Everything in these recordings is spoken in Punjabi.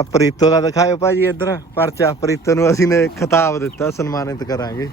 ਆ ਪ੍ਰੀਤੋ ਦਾ ਦਿਖਾਇਓ ਭਾਜੀ ਇੱਧਰ। ਪਰਚਾ ਪ੍ਰੀਤੋ ਨੂੰ ਅਸੀਂ ਨੇ ਖਿਤਾਬ ਦਿੱਤਾ ਸਨਮਾਨਿਤ ਕਰਾਂਗੇ।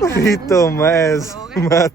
ਪ੍ਰੀਤੋ ਮੈਂ ਮੈਂ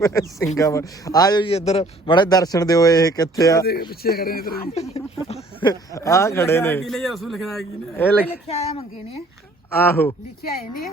ਮੈਂ ਸਿੰਗਾਪੁਰ ਆਜੋ ਜੀ ਇੱਧਰ ਬੜੇ ਦਰਸ਼ਨ ਦਿਓ ਇਹ ਕਿੱਥੇ ਆ। ਪਿੱਛੇ ਖੜੇ ਨੇ ਤੇਰੇ ਆ ਖੜੇ ਨੇ। ਕੀ ਲਈ ਰਸੂਲ ਲਿਖਿਆ ਕੀ ਨੇ ਇਹ ਲਿਖ- ਲਿਖਿਆ ਆ ਮੰਗੇ ਨੇ। ਆਹੋ। ਲਿਖਿਆ ਇਹਨੇ।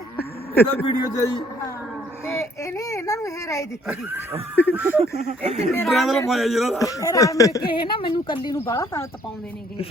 ਇਹਦਾ ਵੀਡੀਓ ਚ ਜੀ ਹਾਂ। ਤੇ ਇਹਨੇ ਇਹਨਾਂ ਨੂੰ ਇਹ ਰਾਏ ਦਿੱਤੀ। ਸੀ ਇਹ ਤਿੰਨੇ ਡਰਾਈਵਰ ਪਾਇਆ ਜੀ ਇਹਦਾ ਇਹ ਰਾਮ ਨੇ ਕਿ ਇਹ ਨਾ ਮੈਨੂੰ ਕੱਲੀ ਨੂੰ ਬਾਹਲਾ ਤਾਂ ਤਪਾਉਂਦੇ ਨੇਗੇ।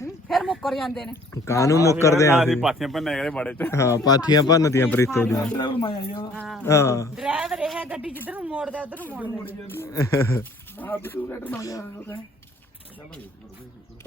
ਹੂੰ, ਫਿਰ ਮੁੱਕਰ ਜਾਂਦੇ ਨੇ। ਕਾਨੂੰ ਮੁੱਕਰਦੇ ਆ ਅਸੀਂ? ਅਸੀਂ? ਪਾਥੀਆਂ ਭੰਨੇ ਗਏ ਬਾੜੇ ਚ। ਹਾਂ ਪਾਥੀਆਂ ਭੰਨਤੀਆਂ ਪ੍ਰੀਤੋ ਦੀਆਂ। ਡਰਾਈਵਰ ਮਾਇਆ ਜੀ ਇਹਦਾ ਹਾਂ। ਡਰਾਈਵਰ ਇਹ ਗੱਡੀ ਜਿੱਧਰ ਨੂੰ ਮੋੜਦਾ ਉਧਰ ਨੂੰ ਮੋੜ ਲੈਂਦਾ ਆਪ ਤੂੰ ਲੈਟਰ ਨਾ ਜਾ ਰਿਹਾ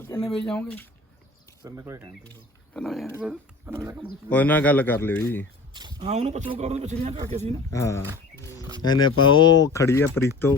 ਕਿੰਨੇ ਵਜੇ ਜਾਓਗੇ? ਤੈਨੂੰ ਕੋਈ ਕਹਿੰਦੇ ਹੋ ਕਿੰਨੇ ਵਜੇ ਆਏ ਫਿਰ ਕਿੰਨੇ ਵਜੇ ਦਾ ਕੰਮ ਕੀਤਾ? ਉਹ ਨਾਲ ਗੱਲ ਕਰ ਲਿਓ ਜੀ। ਹਾਂ ਉਹਨੂੰ ਪੁੱਛੋ ਕਰ ਉਹਦੇ ਪੁੱਛੀਆਂ ਕਰਕੇ ਸੀ ਨਾ। ਹਾਂ। ਇਹਨੇ ਆਪਾਂ ਉਹ ਖੜੀ ਆ ਪ੍ਰੀਤੋ।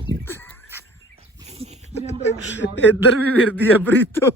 ਇੱਧਰ ਵੀ ਫਿਰਦੀ ਆ ਪ੍ਰੀਤੋ।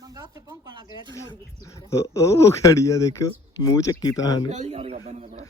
ਮੰਗਾ ਉੱਥੇ ਭੌਂਕਣ ਲੱਗ ਰਿਹਾ ਤੇ ਮੋੜ ਵਿੱਚ ਉਹ- ਉਹ ਖੜੀ ਆ ਦੇਖੋ ਮੂੰਹ ਚੱਕੀ ਤਾਂ ਹਨ। ਆਈ ਗੱਲ ਕਰਦਾ ਨਾ ਬੜਾ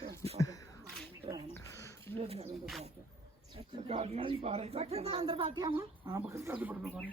ਗਾੜੀਆਂ ਦੀ ਬਾਹਰ ਹੀ ਬੈਠੇ ਤਾਂ ਅੰਦਰ ਵਗ ਗਿਆ ਹੁਣ। ਹਾਂ ਬਕਰ ਕਰਦੇ ਪੜਨ ਨੂੰ ਸਾਰੇ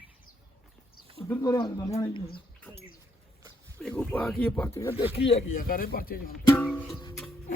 ਉਧਰ ਤੋਂ ਰਿਹਾ ਨਾ ਲੈਣਾ ਜੀ ਇਹ ਕੋ ਕੀ ਕੀ ਐ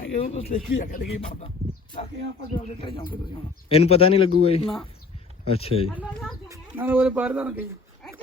ਕਿ ਉਹ ਦੇਖੀ ਆ ਕਿ ਕੀ ਬਣਦਾ ਕਿ ਤੁਸੀਂ ਹੁਣ। ਇਹਨੂੰ ਪਤਾ ਨਹੀਂ ਲੱਗੂਗਾ ਜੀ? ਨਾ। ਅੱਛਾ ਜੀ। ਨਾ ਉਹਦੇ ਬਾਹਰ ਦਾ ਨਾ ਕਹੀ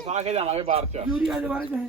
ਪਾ ਕੇ ਜਾਵਾਂਗੇ ਬਾਹਰ ਚ। ਯੂਰੀ ਆ ਦੇ ਬਾਰੇ ਚਾਹੇ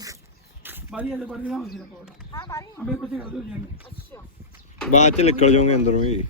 ਬਾਰੀ ਆ ਦੇ ਬਾਰੇ ਸੀ ਨਾ ਹਾਂ ਮਾਰੀ ਅਬੇ ਕੁਝ ਕਰ ਦੋ ਜੀ ਅੱਛਾ। ਬਾਅਦ ਚ ਨਿਕਲ ਜਾਓਗੇ ਅੰਦਰੋਂ ਹੀ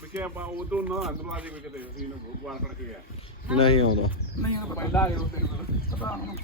ਪਿੱਛੇ ਆਪਾਂ ਉਹ ਤੋਂ ਨਾ ਅੰਦਰ ਆ ਜੇ ਕੋਈ ਕਿਤੇ ਅਸੀਂ ਨੂੰ ਬਾਹਰ ਫੜ ਕੇ ਗਿਆ। ਨਹੀਂ ਆਉਂਦਾ। ਨਹੀਂ ਆ ਪਤਾ। ਪਹਿਲਾਂ ਆ ਗਏ ਉੱਤੇ ਪਤਾ ਹੁਣ।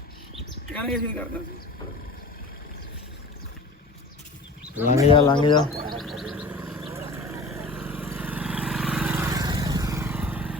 ਕਹਿੰਦੇ ਅਸੀਂ ਕਰਦੇ। ਲੰਘ ਜਾ ਲੰਘ ਜਾ।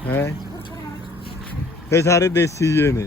ਹੈ? ਇਹ ਸਾਰੇ ਦੇਸੀ ਜੇ ਨੇ।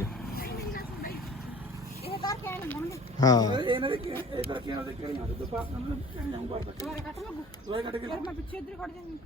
ਹਾਂ। ਇਹਨਾਂ ਦੇ ਕੀ ਇਹ ਇਹਨਾਂ ਦੇ ਕਿਹੜੀਆਂ ਦੇ ਪਾਸ ਨਾਲ ਕਿਹੜੀਆਂ ਬਾਹਰ ਤੱਕ ਮੇਰੇ ਕੱਟ ਲੱਗੂ ਦੋਏ ਕੱਢ ਕੇ ਮੈਂ ਪਿੱਛੇ ਇੱਧਰ ਖੜ ਜਾਂਗੀ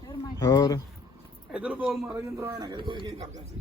ਫਿਰ ਮੈਂ ਹੋਰ? ਇਧਰ ਬੋਲ ਮਾਰਾ, ਜਿੰਦਰ ਆਇਆ ਨਾ ਕੋਈ ਕੀ ਕਰਦਾ ਸੀ।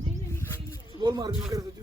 ਬੋਲ ਮਾਰ ਕੇ ਮਗਰ ਸੱਚੀ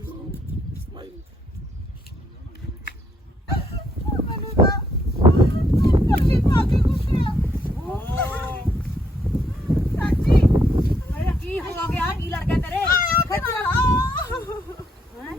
ਮਾਈ ਮੈਨੂੰ ਤਾਂ ਕੱਲੀ ਪਾ ਕੇ ਗੁੱਸਿਆ ਚਾਚੀ ਅਰੇ ਕੀ ਹੋ ਗਿਆ ਕੀ ਲੜ ਗਿਆ ਤੇਰੇ ਖਿੱਚ ਲਾ ਹੈ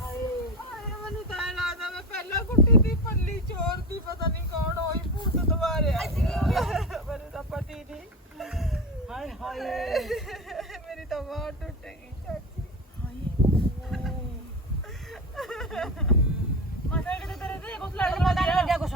ਆਏ ਮੈਨੂੰ ਤਾਂ ਐਂ ਲੱਗਦਾ ਮੈਂ ਪਹਿਲਾਂ ਕੁੱਟੀ ਦੀ ਪੱਲੀ ਚੋਰ ਦੀ ਪਤਾ ਨਹੀਂ ਕੌਣ ਹੋਈ ਭੂਤ ਦਵਾਰਿਆ ਮੈਨੂੰ ਤਾਂ ਪਤੀ ਨਹੀਂ ਹਾਏ ਹਾਏ ਮੇਰੀ ਤਾਂ ਬਾਹ ਟੁੱਟ ਗਈ ਚਾਚੀ ਮਸੇ ਕਿਤੇ ਤੇਰੇ ਤੇ ਕੁਛ ਲੜ ਪਤਾ ਨਹੀਂ ਲੱਗਿਆ ਕੁਛ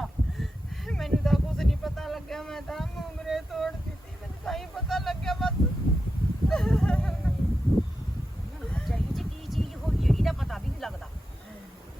ਮੈਨੂੰ ਤਾਂ ਕੁਝ ਨਹੀਂ ਪਤਾ ਲੱਗਿਆ ਮੈਂ ਤਾਂ ਮੂਮਰੇ ਤੋੜ ਦਿੱਤੀ ਮੈਨੂੰ ਤਾਂ ਹੀ ਪਤਾ ਲੱਗਿਆ ਬਸ ਚਾਹੀ ਚ ਕੀ ਚੀਜ਼ ਹੋਈ ਜਿਹੜੀ ਦਾ ਪਤਾ ਵੀ ਨਹੀਂ ਲੱਗਦਾ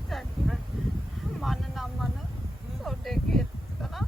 ਚਾਚੀ ਮਨ ਨਾ ਮਨ ਤੁਹਾਡੇ ਖੇਤ ਤਾਂ ਨਾ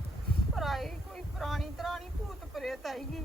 ਪਰਾਈ ਕੋਈ ਪੁਰਾਣੀ ਤਰਾਣੀ ਭੂਤ ਪ੍ਰੇਤ ਆਈਗੀ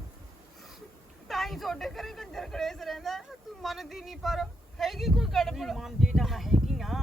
ਤਾਂ ਹੀ ਤੁਹਾਡੇ ਘਰੇ ਕੰਜਰ ਕਲੇਸ਼ ਰਹਿੰਦਾ ਤੂੰ ਮੰਨਦੀ ਨਹੀਂ ਪਰ ਹੈਗੀ ਕੋਈ ਗੜਬੜ ਮੰਨਦੀ ਤਾਂ ਮੈਂ ਹੈਗੀ ਆ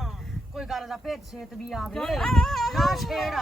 ਕੋਈ ਗੱਲ ਦਾ ਭੇਦ ਸੇਤ ਵੀ ਆਵੇ। ਨਾ ਛੇੜ।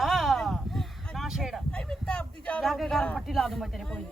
ਨਾ ਛੇੜ। ਐ ਮੈਂ ਤਾਂ ਆਪਦੀ ਜਾ ਜਾ ਕੇ ਗੱਲ ਪੱਟੀ ਲਾ ਦੂੰ ਮੈਂ ਤੇਰੇ ਕੋਈ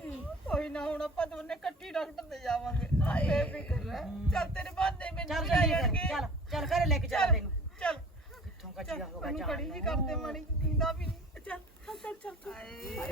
ਕੋਈ ਨਾ ਹੁਣ ਆਪਾਂ ਦੋਨੇ ਇਕੱਠੀ ਡਾਕਟਰ ਦੇ ਜਾਵਾਂਗੇ। ਬੇਫਿਕਰ ਰਹਿ। ਚੱਲ ਤੇਰੇ ਬਾਦੇ ਮੈਨੂੰ ਚੱਲ ਚੱਲੀ ਚੱਲ ਚੱਲ ਘਰੇ ਲੈ ਕੇ ਚੱਲ ਤੈਨੂੰ। ਚੱਲ। ਕਿੱਥੋਂ ਕੱਚੀ ਹੋ ਉਹਨੂੰ ਕੜੀ ਜੀ ਕਰਦੇ ਮਾੜੀ ਜਿੰਦਾ ਵੀ ਨਹੀਂ। ਚੱਲ ਚੱਲ ਚੱਲ ਚੱਲ।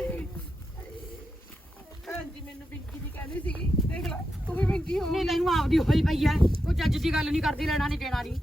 ਜੀ ਕਹਿੰਦੀ ਸੀਗੀ ਦੇਖ ਲੈ ਤੂੰ ਵੀ ਪਿੰਕੀ ਹੋ ਨਹੀਂ ਤੈਨੂੰ ਆਪਦੀ ਹੋਈ ਪਈ ਐ। ਕੋਈ ਚੱਜ ਦੀ ਗੱਲ ਨਹੀਂ ਕਰਦੀ ਲੈਣਾ ਨਹੀਂ ਦੇਣਾ ਨਹੀਂ।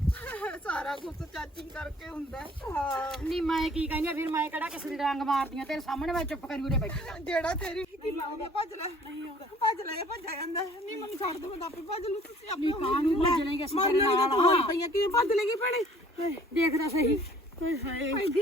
ਸਾਰਾ ਕੁਝ ਚਾਚੀ ਕਰਕੇ ਹੁੰਦਾ ਹੈ। ਹਾਂ। ਨਹੀਂ ਮੈਂ ਕੀ ਕਹਿੰਦੀ ਆ, ਫਿਰ ਮੈਂ ਕਿਹੜਾ ਕਿਸੇ ਦੇ ਰੰਗ ਮਾਰਦੀਆਂ ਤੇਰੇ ਸਾਹਮਣੇ ਮੈਂ ਚੁੱਪ ਕਰੀ ਉਰੇ ਬੈਠੀ ਆ। ਜਿਹੜਾ ਤੇਰੀ ਕੀ ਲਾਉਂਦਾ ਭੱਜ ਲੈ। ਨਹੀਂ ਆਉਂਦਾ ਭੱਜ ਲੈ ਇਹ ਭੱਜਿਆ ਜਾਂਦਾ ਨਹੀਂ ਮੈਨੂੰ ਛੱਡ ਦੇ ਮੈਂ ਤਾਂ ਆਪੇ ਭੱਜ ਲੂ ਤੁਸੀਂ ਆਪੇ ਨਹੀਂ ਕਾਹਨੂੰ ਭੱਜ ਲੈਂਗੇ ਅਸੀਂ ਮਰ ਤੇਰੇ ਲੈਂਗੇ ਨਾਲ। ਤੂੰ ਹੋਈ ਪਈਆਂ ਕਿਵੇਂ ਭੱਜ ਲੈਂਗੀ ਭੈਣੇ? ਦੇਖਦਾ ਸਹੀ। ਹਾਏ ਭੱਜ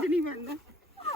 ਨਹੀਂ ਪੈਂਦਾ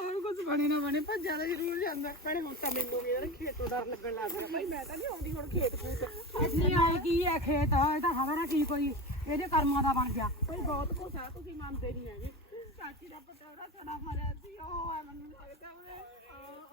ਹੋਰ ਕੁਝ ਬਣੇ ਨਾ ਬਣੇ ਭੱਜਿਆ ਤਾਂ ਜ਼ਰੂਰ ਜਾਂਦਾ। ਭੈਣੇ, ਹੁਣ ਤਾਂ ਮੈਨੂੰ ਵੀ ਇਹਦਾ ਖੇਤੋਂ ਡਰ ਲੱਗਣ ਲੱਗ ਗਿਆ। ਭਾਈ ਮੈਂ ਤਾਂ ਨਹੀਂ ਆਉਂਦੀ ਹੁਣ ਖੇਤ ਖੂਤ। ਅਸੀਂ ਆਏ ਕੀ ਐ ਖੇਤ? ਇਹ ਤਾਂ ਖਬਰ ਆ ਕੀ ਕੋਈ? ਇਹਦੇ ਕਰਮਾਂ ਦਾ ਬਣ ਗਿਆ। ਭਾਈ ਬਹੁਤ ਕੁਝ ਆ, ਤੁਸੀਂ ਮੰਨਦੇ ਨਹੀਂ ਹੈਗੇ। ਚਾਚੀ ਦਾ ਪਟੋੜਾ ਛੜਾ ਮਾਰਿਆ ਸੀ, ਉਹ ਹੈ ਮੈਨੂੰ ਲੱਗਦਾ ਉਹਨੇ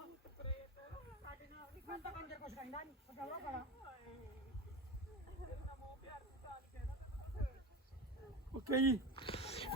ਅੰਤ ਪ੍ਰੇਤ ਸਾਡੇ ਨਾਲ ਦੀ ਮੈਂ ਤਾਂ ਕੰਜਰ ਕੁਛ ਕਹਿੰਦਾ ਨਹੀਂ ਪਟਾਵਾ ਬੜਾ ਓਕੇ ਜੀ।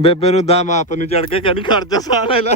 ਬੇਬੇ ਨੂੰ ਦਮ ਆਪ ਨੂੰ ਚੜ ਕੇ ਕਹਿੰਦੀ ਖੜ ਜਾ ਸਾਹ ਲੈ ਲੈ।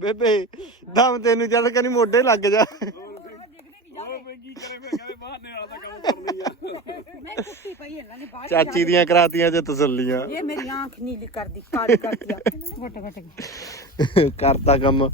ਬੇਬੇ ਦਮ ਤੈਨੂੰ ਚੜ ਕੇ ਨਹੀਂ ਮੋਢੇ ਲੱਗ ਜਾ। ਹੋਰ ਮੈਂ ਕੀ ਕਰੇ ਫਿਰ ਕਹਿੰਦੇ ਬਾਹਰ ਨੇ ਵਾਲਾ ਤਾਂ ਕੰਮ ਕਰਨੀ ਆ ਮੈਂ ਕੁੱਤੀ ਪਈ ਇਹਨਾਂ ਨੇ ਬਾਹਰ ਚਾਚੀ ਦੀਆਂ ਕਰਾਤੀਆਂ ਚ ਤਸੱਲੀਆਂ। ਇਹ ਮੇਰੀ ਆਂਖ ਨੀਲੀ ਕਰਦੀ ਕਾਲੀ ਕਰਦੀ ਕਰਤਾ ਕੰਮ।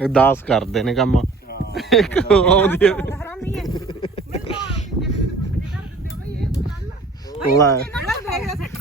ਇਹ ਦਾਸ ਕਰਦੇ ਨੇ ਕੰਮ। ਇੱਕ ਆਉਂਦੀ ਹੈ ਹਰਾਮੀ ਹੈ ਮੈਨੂੰ ਆਉਂਦੀ ਹੈ ਜਿਹੜਾ ਦਿੰਦੇ ਹੋ ਬਈ ਇਹ ਗੱਲ ਲੈ।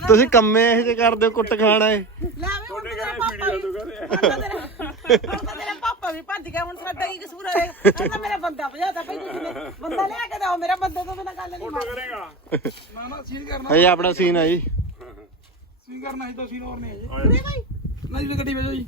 ਤੁਸੀਂ ਕੰਮੇ ਇਹ ਜੇ ਕਰਦੇ ਹੋ ਕੁੱਟ ਖਾਣਾ ਏ ਲੈ ਵੀ ਹੁਣ ਤੇਰਾ ਪਾਪਾ ਵੀ ਹੁਣ ਤਾਂ ਤੇਰਾ ਹੁਣ ਤਾਂ ਤੇਰਾ ਪਾਪਾ ਵੀ ਭੱਜ ਗਿਆ ਹੁਣ ਸਾਡਾ ਕੀ ਕਸੂਰ ਹੈ ਹੁਣ ਤਾਂ ਮੇਰਾ ਬੰਦਾ ਭਜਾਤਾ ਭਾਈ ਤੁਸੀਂ ਨੇ। ਬੰਦਾ ਲਿਆ ਕੇ ਦਿਓ ਮੇਰਾ ਬੰਦੇ ਤੋਂ ਬਿਨਾਂ ਗੱਲ ਨਹੀਂ ਮਾਰਦੀ ਕਰੇਗਾ। ਨਾ ਨਾ ਸੀਨ ਕਰਨਾ ਇਹ ਆਪਣਾ ਸੀਨ ਆ ਜੀ। ਸੀਨ ਕਰਨਾ ਹੀ ਤਾਂ ਸੀਨ ਹੋਰ ਨਹੀਂ ਹੈ ਜੀ ਭਾਈ। ਨਾ ਜੀ ਗੱਡੀ ਵੇਜੋ ਜੀ।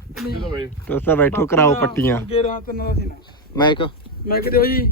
ਤੁਸੀਂ ਤਾਂ ਬੈਠੋ ਕਰਾਓ ਪੱਟੀਆਂ। ਅੱਗੇ ਰਾਤ ਤਿੰਨ ਦਾ ਸੀਨ ਮੈਂ ਇੱਕ। ਮੈਂ ਕਿਹਾ ਦਿਓ ਜੀ।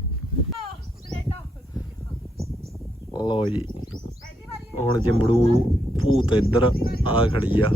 ਲੋ ਜੀ। ਹੁਣ ਜੰਬੜੂ ਭੂਤ ਇੱਧਰ ਆ ਖੜੀ ਆ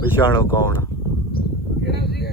ਪਛਾਣੋ ਕੌਣ ਆ? ਕਿਹੜਾ ਸੀ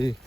ਇੱਕ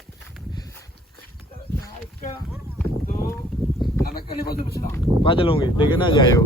ਪੁੱਛਣਾ ਲਓਗੇ, ਡਿੱਗ ਨਾ ਜਾਇਓ।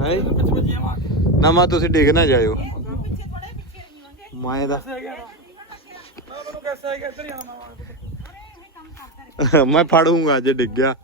ਹੈ? ਪਿੱਛੇ ਤੁਸੀਂ ਡਿੱਗ ਨਾ ਜਾਇਓ। ਪਿੱਛੇ ਮੈਂ ਦਾ। ਆ ਗਿਆ ਮੈਂ ਫੜੂੰਗਾ ਜੇ ਡਿੱਗ ਗਿਆ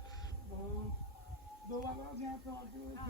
ਦੋ ਵਾਰ ਆ ਗਿਆ ਤਾਂ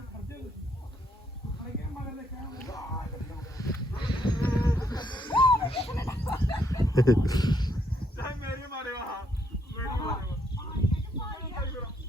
ਖਰਚੇ ਆ ਗਿਆ ਮਗਰ ਦੇਖਿਆ ਚਾਹੇ ਮੇਰੀ ਮਾਰਿਓ ਹਾਂ ਮੇਰੀ ਮਾਰਿਓ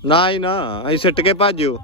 ਨਾ ਹੀ ਨਾ ਅਸੀਂ ਸਿੱਟ ਕੇ ਭੱਜਿਓ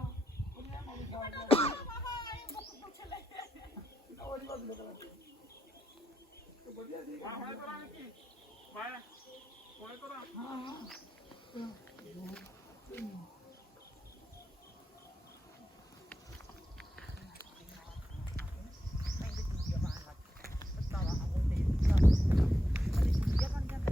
ਮੈਂ ਕੋਲੇ ਕਰਾਂ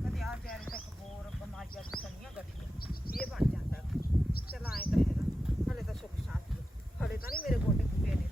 ਕਦੇ ਆ ਜਾਰੇ ਤੱਕ ਹੋਰ ਬਿਮਾਰੀਆਂ ਦੀ ਸੰਨੀਆਂ ਗੱਡੀਆਂ ਇਹ ਬਣ ਜਾਂਦਾ ਚਲਾਏ ਤਾਂ ਹੈਗਾ ਹਲੇ ਤਾਂ ਸੁੱਖ ਸ਼ਾਂਤੀ ਹਲੇ ਤਾਂ ਨਹੀਂ ਮੇਰੇ ਗੋਡੇ ਟੁੱਟੇ ਨੇ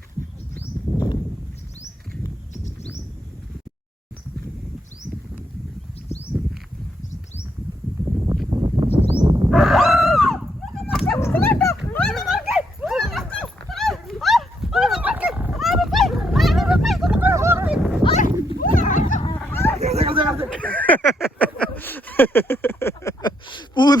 ਭੂਤ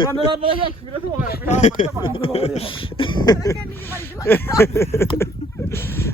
ਬੰਦੇ ਦਾ ਬੜਾ ਐਕਸਪੀਰੀਅੰਸ ਹੋ ਗਿਆ ਪਿਆ ਮੈਂ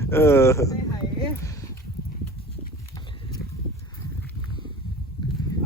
ਅਹ,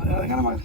ਆ ਗਿਆ ਨਾ ਮਾਰ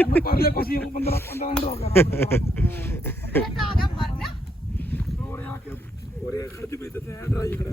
ਮੈਂ ਕਰ ਲਿਆ ਕੁਛ 15 15 ਮਿੰਟ ਹੋ ਗਿਆ ਹੋਰ ਆ ਕੇ ਹੋਰ ਖੜ ਜੂ ਤੇ ਡਰਾਈ ਕਰਾਂ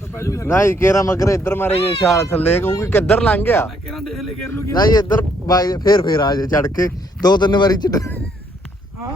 ਤਾਂ ਪੈ ਜੂ ਨਾ ਜੀ ਕੇਰਾ ਮਗਰ ਇੱਧਰ ਮਾਰੇ ਜੇ ਛਾਲ ਥੱਲੇ ਕਹੂਗੀ ਕਿੱਧਰ ਲੰਘ ਗਿਆ? ਕਿਹਨਾਂ ਦੇਖ ਲੈ ਕਰ ਲੂਗੀ ਨਾ ਜੀ ਇੱਧਰ ਬਾਈ ਫੇਰ ਫੇਰ ਆ ਜੇ ਚੜ ਕੇ ਦੋ ਤਿੰਨ ਵਾਰੀ ਚ ਹਾਂ।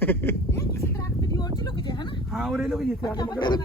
ਕਿਸੇ ਦਰਖਤ ਦੀ ਓਟ ਚ ਲੁਕ ਜਾ ਹਨਾ ਹਾਂ ਉਰੇ ਲੋਕ ਜਿੱਥੇ ਆ ਕੇ ਮਗਰ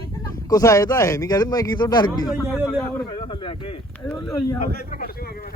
ਕੁਛ ਆਏ ਤਾਂ ਹੈ ਨਹੀਂ ਕਹਿੰਦੇ ਮੈਂ ਕੀ ਤੋਂ ਡਰ ਗਈ। ਆਇਓ ਲਿਆ ਉਰੇ ਪਹਿਲਾਂ ਥੱਲੇ ਆ ਕੇ ਆਇਓ ਲਿਆ ਯਾਰ ਇੱਧਰ ਖੜ ਕੇ ਆ ਕੇ ਮੈਂ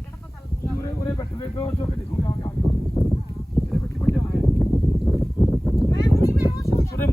ਕੰਮ ਕਰਕੇ ਉਰੇ ਉਰੇ ਬੈਠ ਵੇ ਗੋ ਚੋ ਕੇ ਦੇਖੂਗਾ ਆ ਕੇ ਇਹਦੇ ਬੱਚੇ ਬੱਚੇ ਆਏ ਮੈਂ ਹੁਣੀ ਮੈਂ ਉਹ ਸੋਚ ਉਰੇ ਮੂਰੇ ਮੂਰੇ ਪਜੂ ਉੱਥੇ ਉਹ ਤੇਰੇ ਵੀ ਸੋਚ ਮਗਰ ਆ ਜਦੋਂ ਨਹੀਂ ਜਦੋਂ ਮੇਰੇ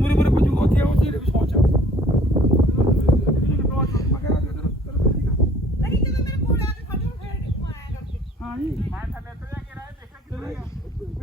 ਕੋਲ ਆ ਕੇ ਖੜ ਜੂ ਫੇਰ ਆਇਆ ਕਰਕੇ। ਹਾਂ ਜੀ। ਮੈਂ ਥੱਲੇ ਤੇ ਜਾ ਕੇ ਰਹਿ ਦੇਖਿਆ ਕਿ ਮੈਂ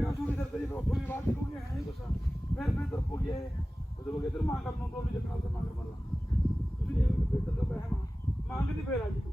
ਤੁਹਾਨੂੰ ਇਧਰ ਤੇ ਉੱਥੋਂ ਦੀ ਬਾਤ ਕਰੂੰਗੀ ਹੈ ਨਹੀਂ ਕੁਛ ਫਿਰ ਫਿਰ ਤੁਰ ਪੂਗੀ ਉਹ ਜਦੋਂ ਇਧਰ ਮੰਗ ਕਰਨ ਨੂੰ ਤੋਂ ਵੀ ਜਕਣਾ ਤੇ ਮੰਗ ਮਰਲਾ ਤੁਸੀਂ ਇਹ ਬੇਟਾ ਦਾ ਪੈਸਾ ਮੰਗ ਦੀ ਫੇਰ ਆ ਜੀ। ਤੂੰ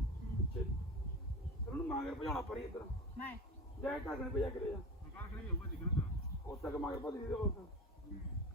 ਉਹਨੂੰ ਮੰਗ ਕੇ ਭਜਾਉਣਾ ਪੜੀ ਇੱਧਰ। ਮੈਂ। ਜਾ ਘਰ ਨੂੰ ਭਜਾ ਕੇ ਲੈ ਜਾ। ਉਸ ਤੱਕ ਮਗਰ ਭੱਜ ਨਹੀਂ ਦੇ ਉਸ ਅੱਤਾ ਕੱਟਦਾ ਕੁਛ ਆਪਾਂ ਇਹ ਲੱਗੂ ਵਿੱਕੀ ਕੱਟਣਾ ਕਿਉਂ ਚਲ ਆ ਜਾ ਤੂੰ ਚੱਲ ਫਾਸਟ ਤੇ। ਲਾ ਦੇ ਜੇ ਬਦੂਗਾ ਹਾਂ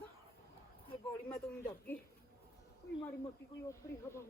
ਦਾ ਮੈਂ ਬੋਲੀ ਮੈਂ ਤਾਂ ਡਰ ਗਈ। ਕੋਈ ਮਾੜੀ ਮੋਟੀ ਕੋਈ ਉਪਰੀ ਹਵਾ ਹੋ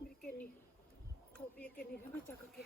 ਮੇਰੀ ਕਿੰਨੀ ਕੋਪੀ ਕਿੰਨੀ ਹੈ ਮੈਂ ਚੱਕ ਕੇ।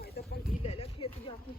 ਮੈਂ ਤਾਂ ਪੰਗੀ ਲੈ ਲਿਆ ਖੇਤ ਜਾ ਕੇ।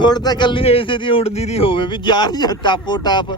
ਹੁਣ ਤਾਂ ਕੱਲੀ ਏਸੇ ਦੀ ਉੜਦੀ ਦੀ ਹੋਵੇ ਵੀ ਜਾ ਰਹੀ ਆ ਟਾਪੋ ਟਾਪ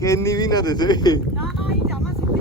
ਕਿੰਨੀ ਵੀ ਨਾ ਦੇਸੇ ਨਾ ਨਾ ਹੀ ਜਾਵਾਂ ਸਿੱਧੀ।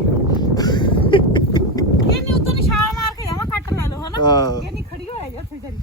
ਕਿੰਨੀ ਉਤੋਂ ਨਿਸ਼ਾਨ ਮਾਰ ਕੇ ਜਾਵਾਂ ਕੱਟ ਲੈ ਲਓ ਹਨਾ? ਕਿੰਨੀ ਖੜੀ ਹੋਇਆ ਜੀ ਉੱਥੇ ਜਰੀ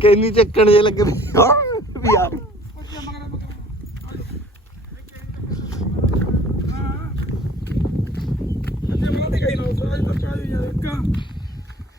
ਕਿੰਨੀ ਚੱਕਣ ਜੇ ਲੱਗਦੇ ਵੀ ਯਾਰ।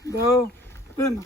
ਦੋ ਤਿੰਨ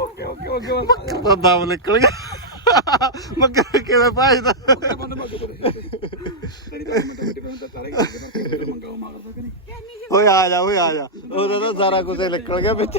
ਓਕੇ ਓਕੇ ਓਕੇ ਓਕੇ ਤਾਂ ਦਮ ਨਿਕਲ ਗਿਆ ਮੱਕਰ ਕਿਵੇਂ ਭਜਦਾ ਬੰਦ ਮੱਗ ਪਰ ਤੇਰੀ ਤਾਂ ਮੈਂ ਤਾਂ ਮਿੱਟੀ ਪਰ ਤਾਂ ਤਾਰੇ ਮੰਗਾ ਮਾਰਦਾ ਕਿ ਨਹੀਂ? ਓਏ ਆ ਜਾ ਓਏ ਆ ਜਾ। ਉਹਦਾ ਤਾਂ ਸਾਰਾ ਕੁਝ ਨਿਕਲ ਗਿਆ ਵਿੱਚ।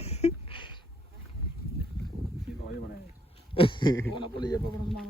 ਉਹ ਨਾ ਪਵਨ ਸਮਾਨ।